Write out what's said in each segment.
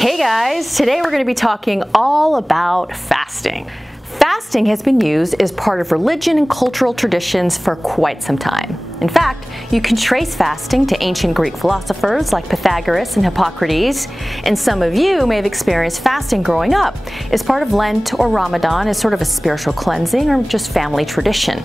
Hey guys, today we're going to be talking all about fasting. Fasting has been used as part of religion and cultural traditions for quite some time. In fact, you can trace fasting to ancient Greek philosophers like Pythagoras and Hippocrates, and some of you may have experienced fasting growing up as part of Lent or Ramadan as sort of a spiritual cleansing or just family tradition.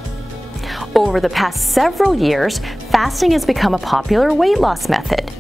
Over the past several years, fasting has become a popular weight loss method.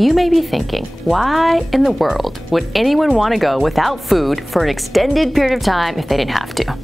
You may be thinking, why in the world would anyone want to go without food for an extended period of time if they didn't have to?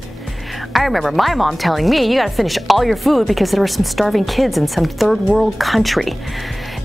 I remember my mom telling me you gotta finish all your food because there were some starving kids in some third world country.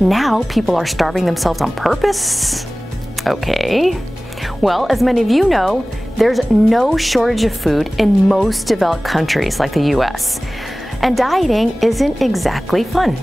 Now people are starving themselves on purpose? Okay. Well, as many of you know, there's no shortage of food in most developed countries like the US. And dieting isn't exactly fun.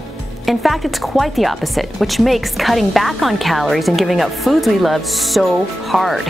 In fact, it's quite the opposite, which makes cutting back on calories and giving up foods we love so hard.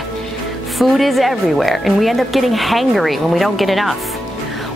Food is everywhere, and we end up getting hangry when we don't get enough.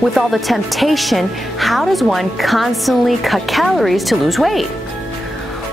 With all the temptation, how does one constantly cut calories to lose weight?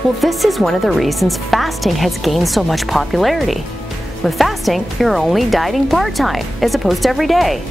Well, this is one of the reasons fasting has gained so much popularity. With fasting, you're only dieting part time as opposed to every day.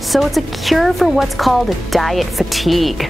So it's a cure for what's called diet fatigue.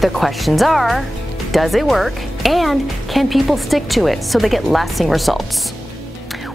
The questions are, does it work? And can people stick to it so they get lasting results?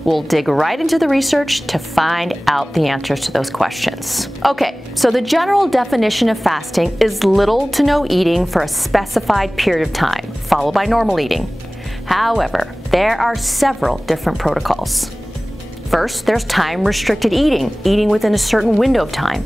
We'll dig right into the research to find out the answers to those questions. Okay, so the general definition of fasting is little to no eating for a specified period of time, followed by normal eating. However, there are several different protocols. First, there's time restricted eating, eating within a certain window of time.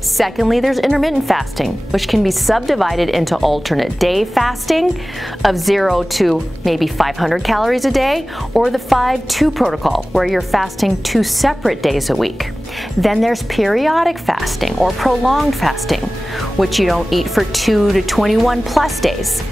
Secondly, there's intermittent fasting, which can be subdivided into alternate day fasting of 0 to maybe 500 calories a day, or the 5-2 protocol, where you're fasting two separate days a week. Then there's periodic fasting or prolonged fasting, which you don't eat for 2 to 21 plus days.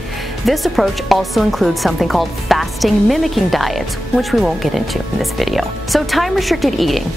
This approach also includes something called fasting mimicking diets, which we won't get into in this video. So time restricted eating.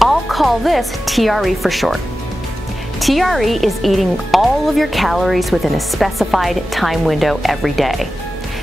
I'll call this TRE for short. TRE is eating all of your calories within a specified time window every day.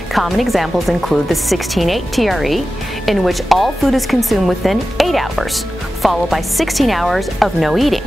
Common examples include the 16-8 TRE, in which all food is consumed within 8 hours, followed by 16 hours of no eating.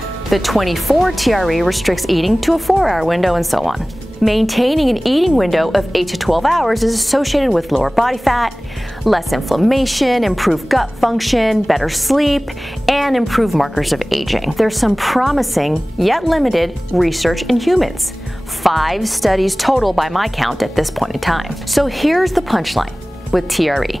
The 24 TRE restricts eating to a 4-hour window and so on. Maintaining an eating window of 8 to 12 hours is associated with lower body fat, less inflammation, improved gut function, better sleep, and improved markers of aging. There's some promising, yet limited, research in humans. Five studies total by my count at this point in time. So here's the punchline with TRE.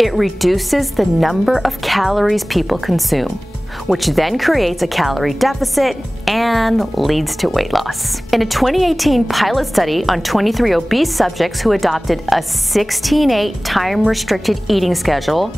It reduces the number of calories people consume which then creates a calorie deficit and leads to weight loss. In a 2018 pilot study on 23 obese subjects who adopted a 16-8 time restricted eating schedule,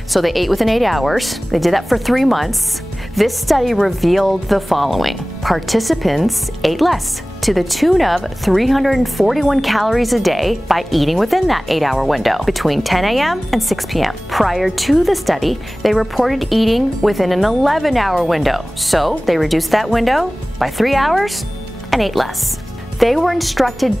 so they ate within eight hours, they did that for three months, this study revealed the following. Participants ate less, to the tune of 341 calories a day by eating within that 8 hour window between 10 a.m. and 6 p.m. Prior to the study, they reported eating within an 11 hour window, so they reduced that window by 3 hours and ate less they were instructed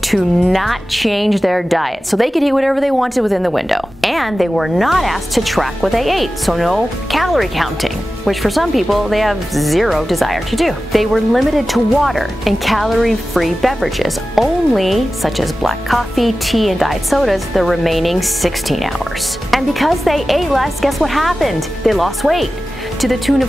to not change their diet so they could eat whatever they wanted within the window. And they were not asked to track what they ate, so no calorie counting, which for some people they have zero desire to do. They were limited to water and calorie free beverages, only such as black coffee, tea, and diet sodas the remaining 16 hours. And because they ate less, guess what happened? They lost weight to the tune of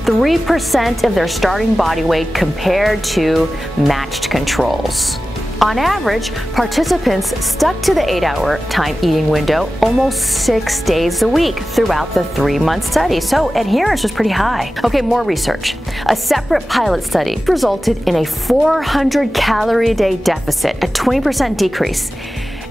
3% of their starting body weight compared to matched controls. On average, participants stuck to the eight hour time eating window almost six days a week throughout the three month study, so adherence was pretty high. Okay, more research. A separate pilot study resulted in a 400 calorie a day deficit, a 20% decrease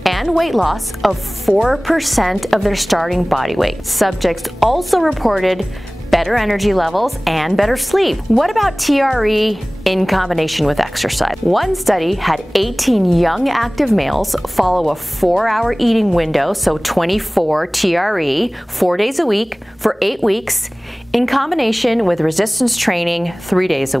and weight loss of 4% of their starting body weight. Subjects also reported better energy levels and better sleep. What about TRE in combination with exercise. One study had 18 young active males follow a four hour eating window, so 24 TRE, four days a week for eight weeks, in combination with resistance training three days a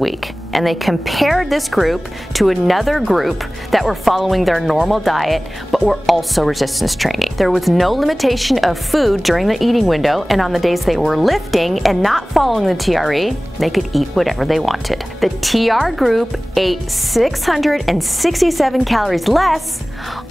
week. And they compared this group to another group that were following their normal diet but were also resistance training. There was no limitation of food during the eating window, and on the days they were lifting and not following the TRE, they could eat whatever they wanted. The TR group ate 667 calories less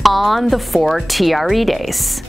on the four TRE days.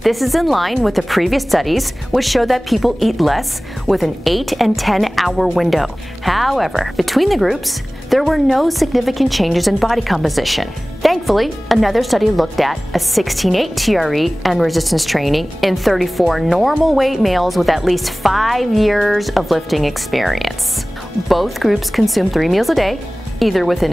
This is in line with the previous studies, which show that people eat less with an 8 and 10 hour window. However, between the groups, there were no significant changes in body composition. Thankfully, another study looked at a 16-8 TRE and resistance training in 34 normal weight males with at least five years of lifting experience. Both groups consumed three meals a day, either within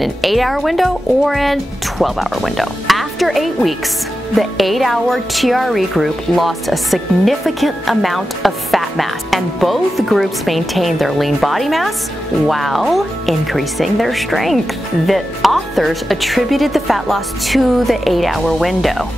an 8-hour window or an 12-hour window. After eight weeks, the 8-hour TRE group lost a significant amount of fat mass, and both groups maintained their lean body mass while increasing their strength. The authors attributed the fat loss to the 8-hour window,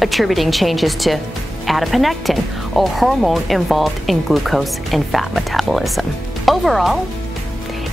attributing changes to adiponectin, a hormone involved in glucose and fat metabolism. Overall,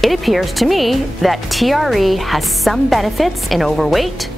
it appears to me that TRE has some benefits in overweight,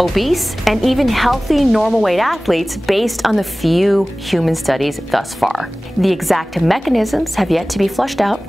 obese, and even healthy normal weight athletes based on the few human studies thus far. The exact mechanisms have yet to be flushed out,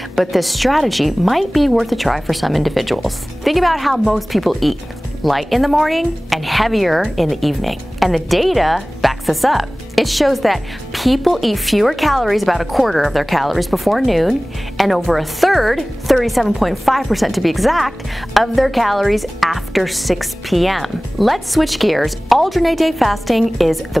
but this strategy might be worth a try for some individuals. Think about how most people eat light in the morning and heavier in the evening. And the data backs this up. It shows that people eat fewer calories, about a quarter of their calories before noon, and over a third, 37.5% to be exact, of their calories after 6 p.m. Let's switch gears. Alternate day fasting is the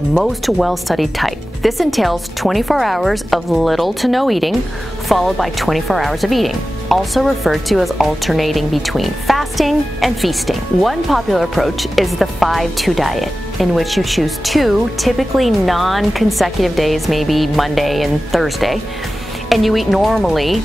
most well studied type. This entails 24 hours of little to no eating, followed by 24 hours of eating also referred to as alternating between fasting and feasting. One popular approach is the 5-2 diet in which you choose two, typically non consecutive days, maybe Monday and Thursday, and you eat normally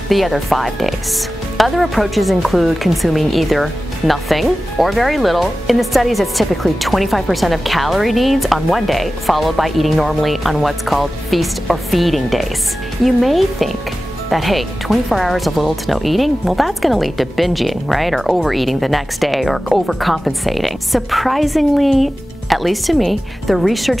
the other five days. Other approaches include consuming either nothing or very little. In the studies, it's typically 25% of calorie needs on one day, followed by eating normally on what's called feast or feeding days. You may think that, hey, 24 hours of little to no eating, well, that's going to lead to binging, right? Or overeating the next day or overcompensating. Surprisingly, at least to me, the research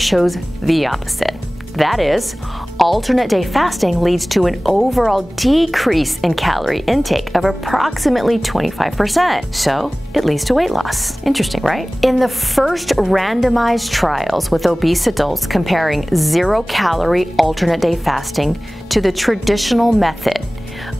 shows the opposite. That is, alternate day fasting leads to an overall decrease in calorie intake of approximately 25%. So it leads to weight loss. Interesting, right? In the first randomized trials with obese adults comparing zero calorie alternate day fasting to the traditional method,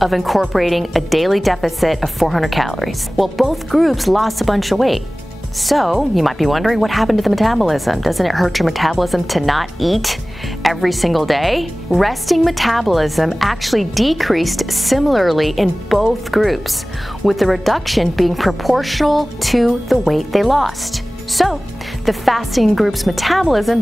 of incorporating a daily deficit of 400 calories. Well, both groups lost a bunch of weight. So, you might be wondering what happened to the metabolism? Doesn't it hurt your metabolism to not eat every single day? Resting metabolism actually decreased similarly in both groups, with the reduction being proportional to the weight they lost. So, the fasting group's metabolism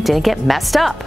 didn't get messed up.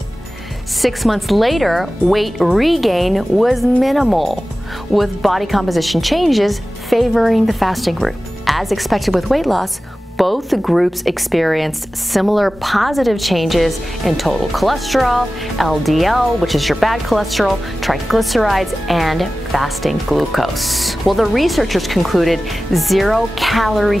Six months later, weight regain was minimal, with body composition changes favoring the fasting group. As expected with weight loss, both groups experienced similar positive changes in total cholesterol, LDL, which is your bad cholesterol, triglycerides, and fasting glucose. Well, the researchers concluded zero calorie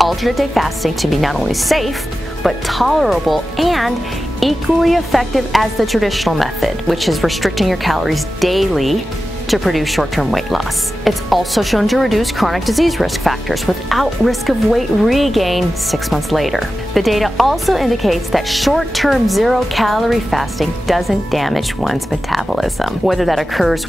alternate day fasting to be not only safe, but tolerable and equally effective as the traditional method, which is restricting your calories daily to produce short-term weight loss. It's also shown to reduce chronic disease risk factors without risk of weight regain six months later. The data also indicates that short-term zero-calorie fasting doesn't damage one's metabolism. Whether that occurs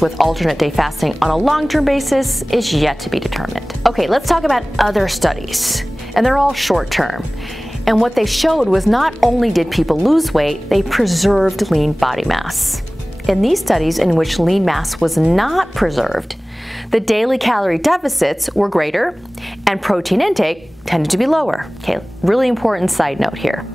with alternate day fasting on a long-term basis is yet to be determined. Okay, let's talk about other studies. And they're all short-term. And what they showed was not only did people lose weight, they preserved lean body mass. In these studies in which lean mass was not preserved, the daily calorie deficits were greater and protein intake tended to be lower. Okay, really important side note here.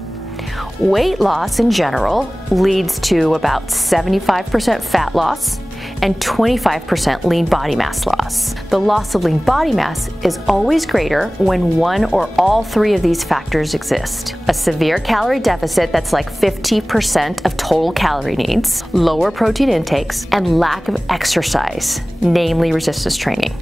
Weight loss in general leads to about 75% fat loss and 25% lean body mass loss. The loss of lean body mass is always greater when one or all three of these factors exist. A severe calorie deficit that's like 50% of total calorie needs, lower protein intakes, and lack of exercise, namely resistance training.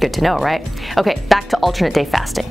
Good to know, right? Okay, back to alternate day fasting.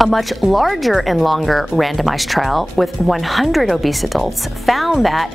A much larger and longer randomized trial with 100 obese adults found that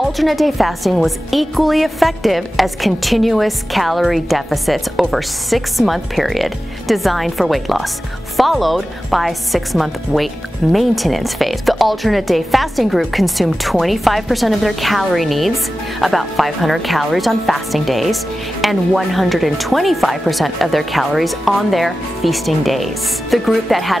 alternate day fasting was equally effective as continuous calorie deficits over six month period designed for weight loss, followed by a six month weight maintenance phase. The alternate day fasting group consumed 25% of their calorie needs, about 500 calories on fasting days, and 125% of their calories on their feasting days. The group that had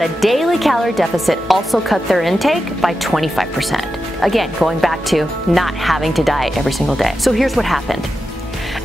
a daily calorie deficit also cut their intake by 25%. Again, going back to not having to diet every single day. So here's what happened.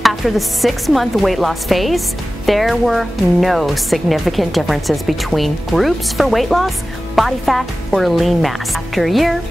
After the six month weight loss phase, there were no significant differences between groups for weight loss, body fat, or lean mass. After a year,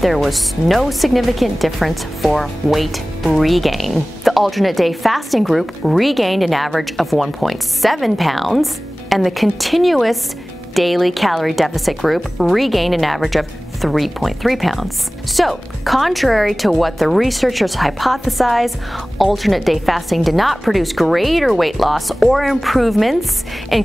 there was no significant difference for weight regain. The alternate day fasting group regained an average of 1.7 pounds, and the continuous daily calorie deficit group regained an average of 3.3 pounds. So, contrary to what the researchers hypothesized, alternate day fasting did not produce greater weight loss or improvements in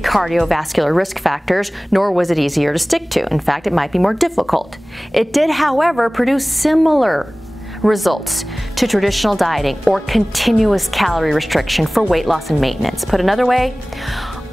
cardiovascular risk factors, nor was it easier to stick to. In fact, it might be more difficult. It did, however, produce similar results to traditional dieting or continuous calorie restriction for weight loss and maintenance. Put another way,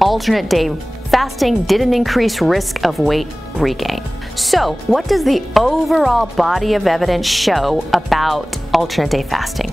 alternate day fasting didn't increase risk of weight regain. So, what does the overall body of evidence show about alternate day fasting?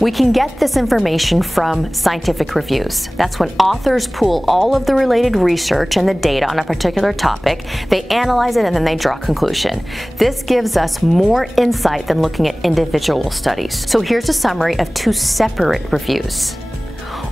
We can get this information from scientific reviews. That's when authors pool all of the related research and the data on a particular topic, they analyze it, and then they draw a conclusion. This gives us more insight than looking at individual studies. So here's a summary of two separate reviews.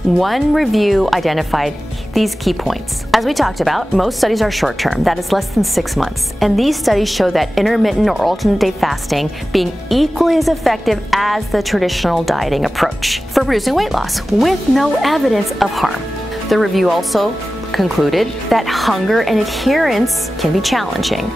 One review identified these key points. As we talked about, most studies are short term, that is less than six months. And these studies show that intermittent or alternate day fasting being equally as effective as the traditional dieting approach for producing weight loss with no evidence of harm. The review also concluded that hunger and adherence can be challenging.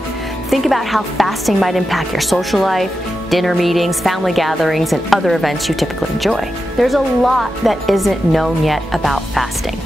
Think about how fasting might impact your social life, dinner meetings, family gatherings, and other events you typically enjoy. There's a lot that isn't known yet about fasting.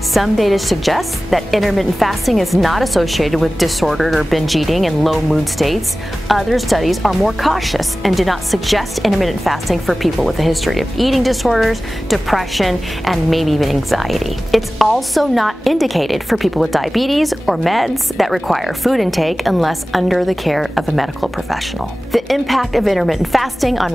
Some data suggests that intermittent fasting is not associated with disordered or binge eating and low mood states. Other studies are more cautious and do not suggest intermittent fasting for people with a history of eating disorders, depression, and maybe even anxiety. It's also not indicated for people with diabetes or meds that require food intake unless under the care of a medical professional. The impact of intermittent fasting on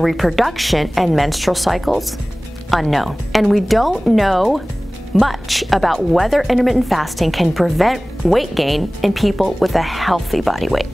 reproduction and menstrual cycles unknown. And we don't know much about whether intermittent fasting can prevent weight gain in people with a healthy body weight.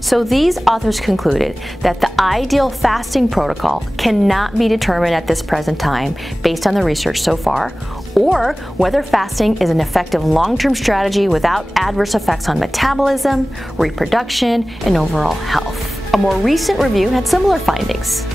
So these authors concluded that the ideal fasting protocol cannot be determined at this present time based on the research so far, or whether fasting is an effective long-term strategy without adverse effects on metabolism, reproduction, and overall health. A more recent review had similar findings.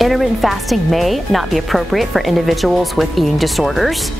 Intermittent fasting may not be appropriate for individuals with eating disorders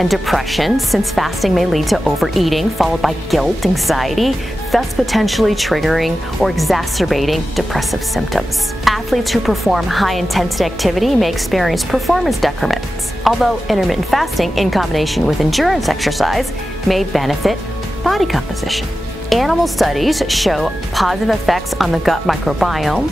and depression, since fasting may lead to overeating followed by guilt, anxiety, thus potentially triggering or exacerbating depressive symptoms. Athletes who perform high intensity activity may experience performance decrements, although intermittent fasting in combination with endurance exercise may benefit body composition. Animal studies show positive effects on the gut microbiome,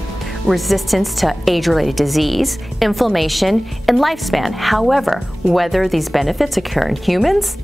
resistance to age-related disease, inflammation, and lifespan. However, whether these benefits occur in humans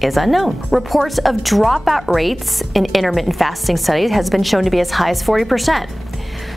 is unknown. Reports of dropout rates in intermittent fasting studies has been shown to be as high as 40%.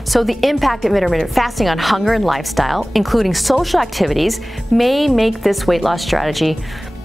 So the impact of intermittent fasting on hunger and lifestyle, including social activities, may make this weight loss strategy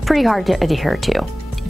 pretty hard to adhere to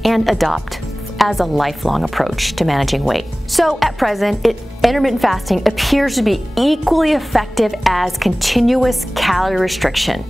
and adopt as a lifelong approach to managing weight. So at present, it, intermittent fasting appears to be equally effective as continuous calorie restriction.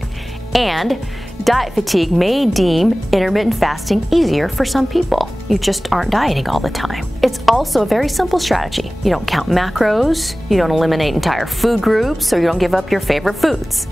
And diet fatigue may deem intermittent fasting easier for some people. You just aren't dieting all the time. It's also a very simple strategy. You don't count macros, you don't eliminate entire food groups, or you don't give up your favorite foods.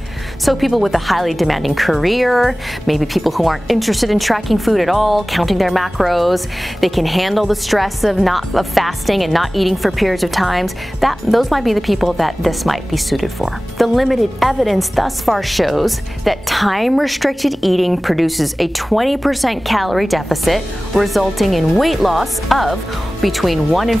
So people with a highly demanding career, maybe people who aren't interested in tracking food at all, counting their macros, they can handle the stress of not of fasting and not eating for periods of times. That those might be the people that this might be suited for. The limited evidence thus far shows that time restricted eating produces a 20% calorie deficit, resulting in weight loss of between 1 and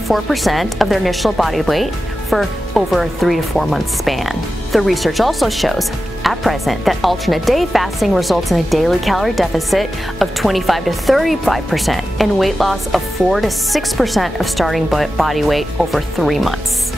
4% of their initial body weight for over a 3 to 4 month span. The research also shows at present that alternate day fasting results in a daily calorie deficit of 25 to 35% and weight loss of 4 to 6% of starting body weight over 3 months.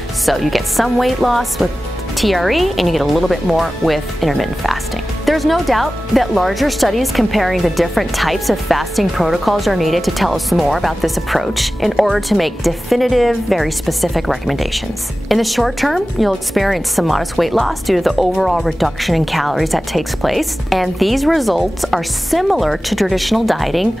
So you get some weight loss with TRE and you get a little bit more with intermittent fasting. There's no doubt that larger studies comparing the different types of fasting protocols are needed to tell us more about this approach in order to make definitive, very specific recommendations. In the short term, you'll experience some modest weight loss due to the overall reduction in calories that takes place, and these results are similar to traditional dieting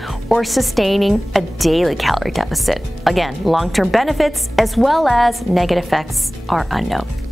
or sustaining a daily calorie deficit. Again, long-term benefits as well as negative effects are unknown.